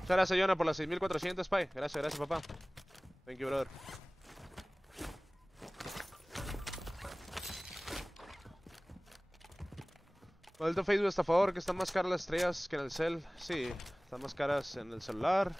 Muchas gracias, Jonah, por las 6400, Spy. Gracias, gracias, papá. Thank you, brother. Maldito Facebook favor que están más caras las estrellas que en el cel. Sí, están más caras en el celular.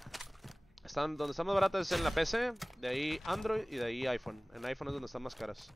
Donde están más baratas es en la PC, de ahí Android y de ahí iPhone. En iPhone es donde están más caras.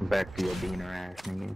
Back to your beaner ass, nigga.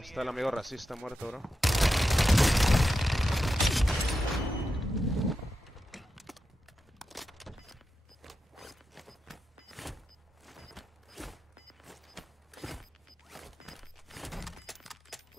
Está el amigo racista muerto, bro.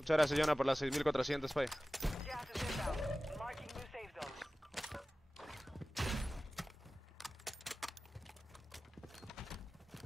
Muchas gracias, Jonah, por las 6400, pay. Gas is inbound. Marking new safe zone.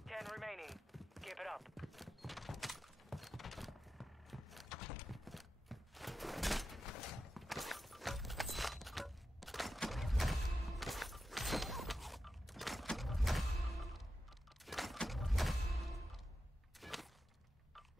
Ten remaining. Keep it up.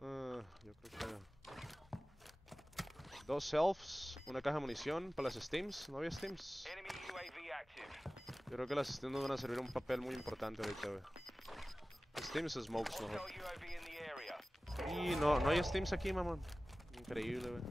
Ah, yo creo que... Dos selfs, una caja de munición para las steams. ¿No había steams? Yo creo que las steams nos van a servir un papel muy importante ahorita, güey. Steams smokes, mejor. Y no, no hay steams aquí, mamón. Increíble, güey.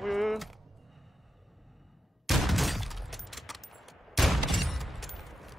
Uy, uy, uy.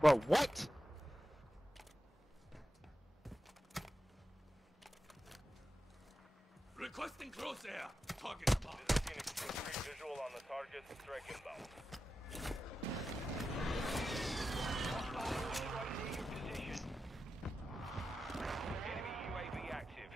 Bro, what? Requesting close air. Target marked. This is Phoenix 2-3 visual on the target. Strike inbound. Enemy UAV active.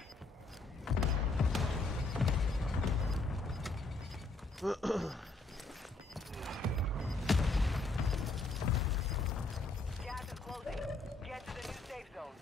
Gas is closing. Get to the new safe zone.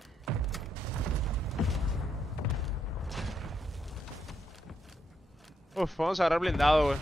Vamos a agarrar blindado, güey.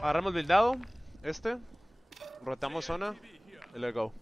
Agarramos blindado. Este. Rotamos zona. Y let go.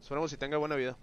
Esperemos si tenga buena vida.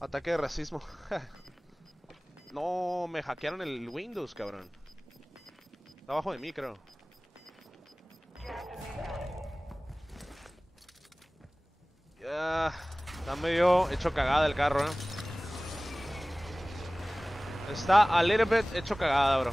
Ataque de racismo. no, me hackearon el Windows, cabrón. Está abajo de mí, creo. Ya. Está medio hecho cagada el carro, eh. Está a little bit hecho cagada, bro.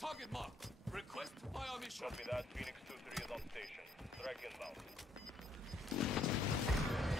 Target marked. Request fire mission. Copy that. Phoenix 2-3 is on station. Strike inbound.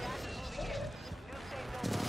Gas is. New safe zone.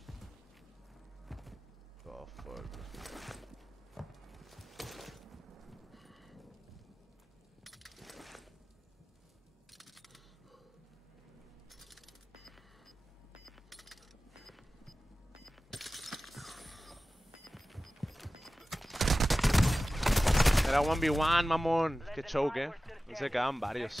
Era 1v1, mamón. Qué choke, eh. Pensé que quedaban varios.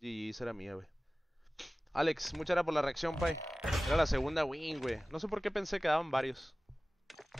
GG, esa era mía, güey. Alex, muchas gracias por la reacción, pay. Era la segunda win, güey. No sé por qué pensé que quedaban varios.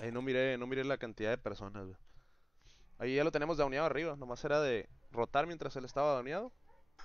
Ahí no miré, no miré la cantidad de personas, güey. Ahí ya lo tenemos dauneado arriba. Nomás era de rotar mientras él estaba dauneado.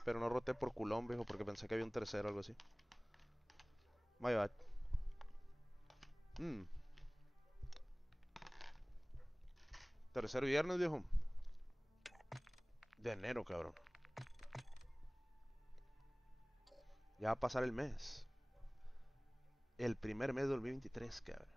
Pero no roté por culón, viejo, porque pensé que había un tercero o algo así. My bad. Mm. Tercer viernes, viejo. De enero, cabrón. Ya va a pasar el mes. El primer mes del 2023, cabrón.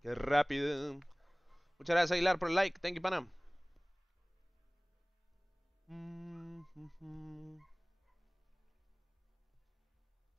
Qué rápido. Muchas gracias, Aguilar, por el like. Thank you, Panam.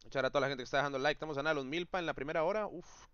Muchas gracias a toda la gente que está dejando like. Estamos a nada, los milpa en la primera hora. Uf,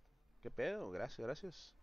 qué pedo. Gracias, gracias.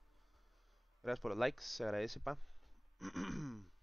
Gracias por los likes. Se agradece, pa.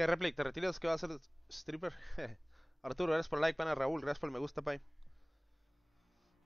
¿Qué replic? ¿Te retiras que va a ser stripper? Arturo, gracias por el like, pana. Raúl, gracias por el me gusta, pay.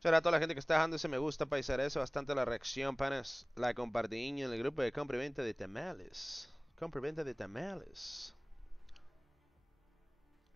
A toda la gente que está dejando ese me gusta, pay. Se agradece bastante la reacción, panas. La compartí en el grupo de compra y venta de tamales. Compra venta de tamales.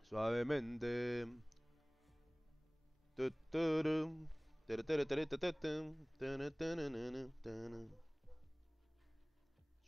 Suavemente.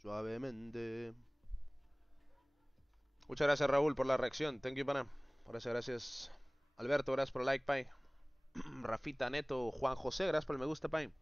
Suavemente. Muchas gracias Raúl por la reacción. Thank you, pana. Gracias, gracias. Alberto, gracias por el like, pai. Rafita Neto, Juan José, gracias por el me gusta, pai.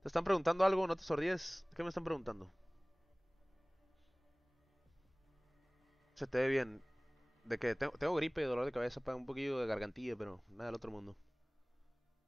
¿Te están preguntando algo? ¿No te sonríes? ¿Qué me están preguntando? Se te ve bien. De que tengo, tengo gripe dolor de cabeza, pai. Un poquillo de gargantilla, pero nada del otro mundo.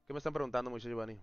¿Qué me están preguntando, Moisés Giovanni?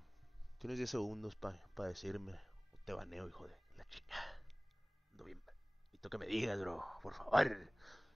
Tienes 10 segundos, pai, para decirme. O te baneo, hijo de la chica. Ando bien. Que me digas, bro. Por favor.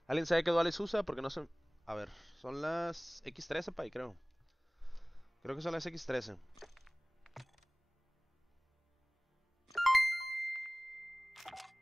¿Alguien sabe qué duales usa? Porque no sé. A ver, son las X13, pai, creo. Creo que son las X13.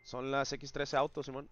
Son las X13 Auto, Simón.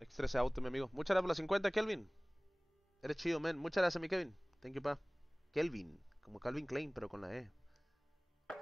X13 Auto, mi amigo. Muchas gracias por las 50, Kelvin. Eres chido, man. Muchas gracias, mi Kevin. Thank you, pa. Kelvin. Como Calvin Klein, pero con la E.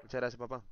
Muchas gracias, papá.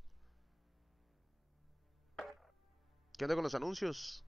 ¿Qué onda con los anuncios?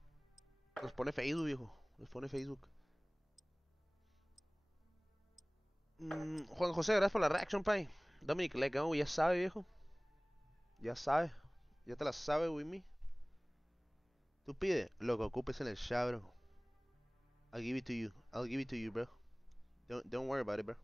Los pone Facebook, viejo. Los pone Facebook. Mm, Juan José, gracias por la reaction, pay. Dominic Legao, ya sabe, viejo. Ya sabe. Ya te la sabe, with me. Tú pide lo que ocupes en el chat, bro. I'll give it to you. I'll give it to you, bro. Don't, don't worry about it, bro.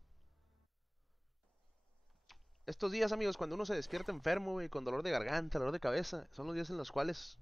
Estos días, amigos, cuando uno se despierta enfermo, güey, con dolor de garganta, dolor de cabeza, son los días en los cuales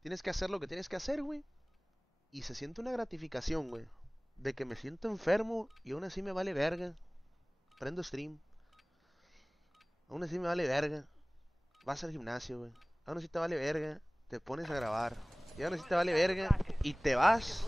tienes que hacer lo que tienes que hacer, güey. Y se siente una gratificación, güey. De que me siento enfermo y aún así me vale verga. Prendo stream. Aún así me vale verga. Vas al gimnasio, güey. Aún así te vale verga. Te pones a grabar. Y aún así te vale verga. Y te vas.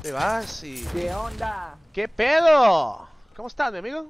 Te vas y... ¿Qué onda? ¿Qué pedo? ¿Cómo estás, mi amigo?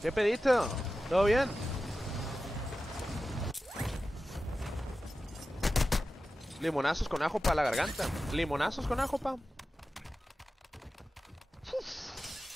¿Qué pedito? ¿Todo bien? Limonazos con ajo para la garganta. Limonazos con ajo, pa.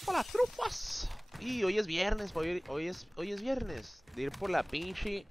Hola, trufas. Y hoy es viernes, hoy, es, hoy es viernes. De ir por la pinche.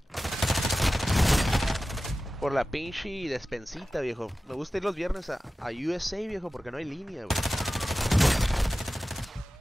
Por la pinche despensita, viejo. Me gusta ir los viernes a, a USA, viejo, porque no hay línea, güey.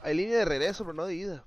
Hay línea de regreso, pero no de ida.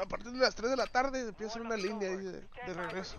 A partir de las 3 de la tarde empieza una línea de, de regreso.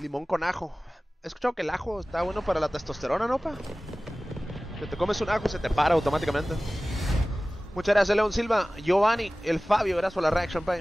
Limón con ajo. He escuchado que el ajo está bueno para la testosterona, ¿no, pa? Que te comes un ajo se te para automáticamente. Muchas gracias, León Silva. Giovanni, el Fabio, gracias por la reaction, pa.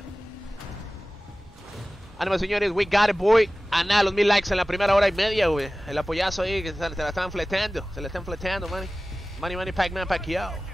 Ánimo, señores, we got it, boy. A nada, los mil likes en la primera hora y media, güey. El apoyazo ahí, que se, la están fletando. Se la están fletando, money. Money, money, Pac-Man, Pacquiao.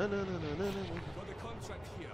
Got a contract here.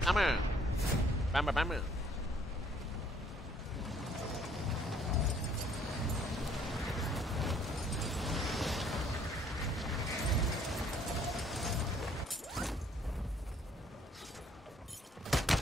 Vamos. Vamos, vamos.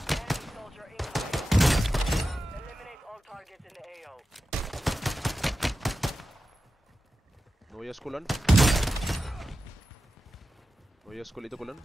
Enemy soldier incoming. Eliminate all targets in the AO. No voy a culón. Voy a culito culón.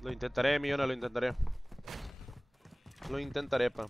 Lo intentaré, Millona, lo intentaré. Lo intentaré, pa.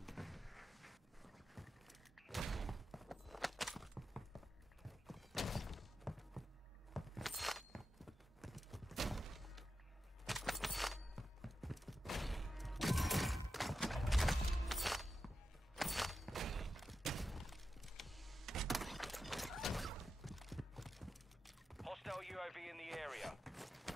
Hostile UAV in the area.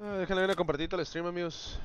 Ah, todo el stream, amigos.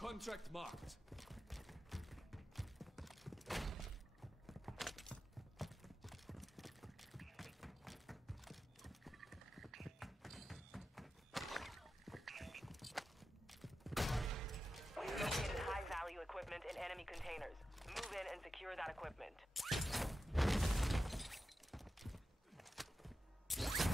Contract marked.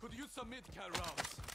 Could you submit, car rounds?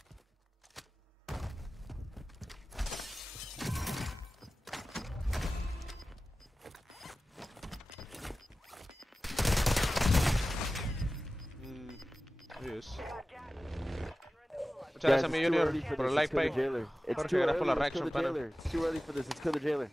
Muchas gracias, mi Junior, por el like, pay. Jorge, gracias por la reaction, pana. too early for this, let's kill the jailer.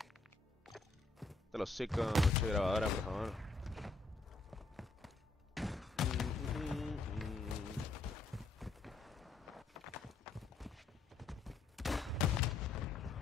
Te lo sigo, mucha grabadora, por favor.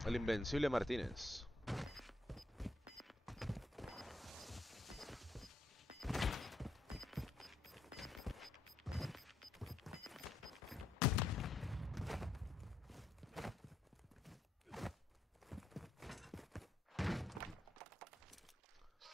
El Invencible Martínez.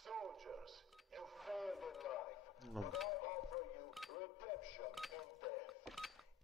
Soldiers, you failed in life. No. But I offer you redemption in death.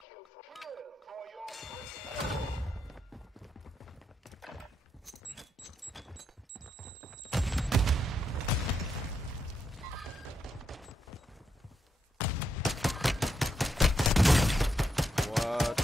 Kill for, kill for your freedom. What?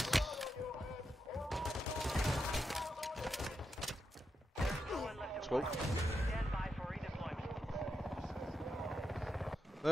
No one left Let's to go. work. Stand by for redeployment.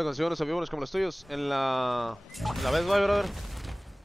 No consigo unos aviones como los tuyos. En la. En la Best Buy, brother.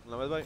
En la Best Buy.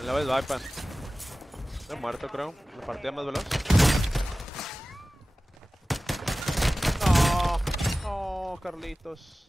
En la Best Buy, pan. Estoy muerto, creo. La partida más veloz. No. No, Carlitos.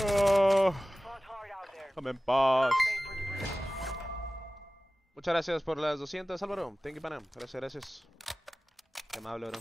Oh, Fought hard out there. déjame en paz. Base for debris. Muchas gracias por las 200, Álvaro. Thank you, pana. Gracias, gracias. Qué amable, bro.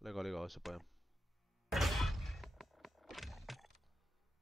Lego, Lego, se puede.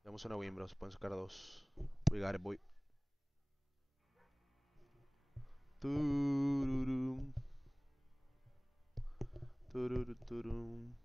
Damos una win, bro. Se pueden sacar dos. We got it, boy. Tururum. Tururu, turum.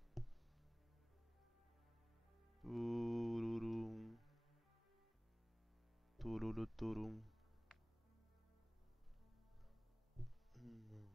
Tururum. Mm.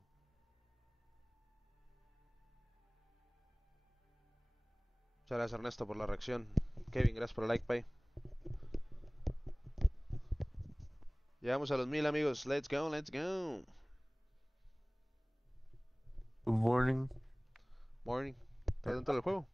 Muchas gracias Ernesto por la reacción. Kevin, gracias por el like, pay. Llegamos a los mil amigos. Let's go, let's go. Good morning. Morning. ¿Estás dentro del juego?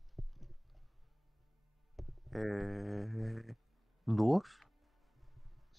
Eh, ¿Dos?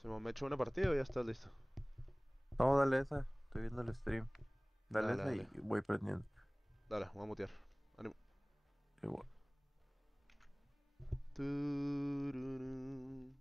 Se me echó una partida y ya estás listo. No, dale esa. Estoy viendo el stream. Dale, Dale, esa dale. y voy prendiendo. Dale, voy a mutear. Igual. Tururú.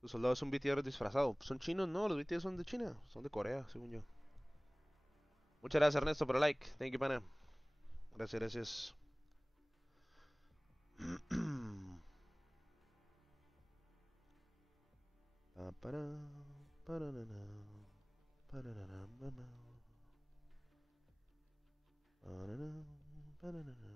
Los soldados son BTR disfrazados. ¿Son chinos? No, los BTR son de China. Son de Corea, según yo. Muchas gracias Ernesto por el like. Thank you, pana. Gracias, gracias.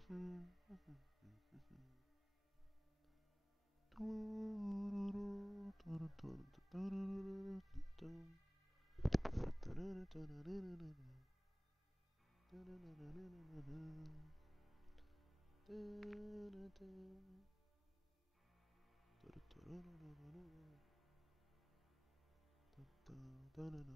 Mm-hmm. Da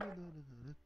da da da da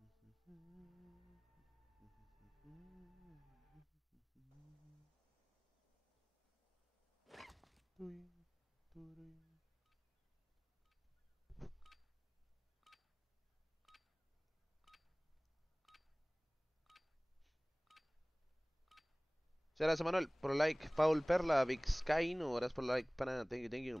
Muchas gracias Manuel por el like. Paul Perla, Big Sky, no, gracias por like, pana. Thank you, thank you.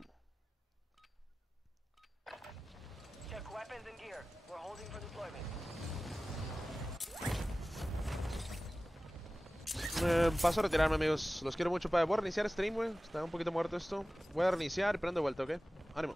Check weapons and gear. We're holding for deployment. Eh, paso a retirarme, amigos. Los quiero mucho. Para... Voy a reiniciar stream, güey. Está un poquito muerto esto. Voy a reiniciar y prendo de vuelta, ¿ok? Ánimo.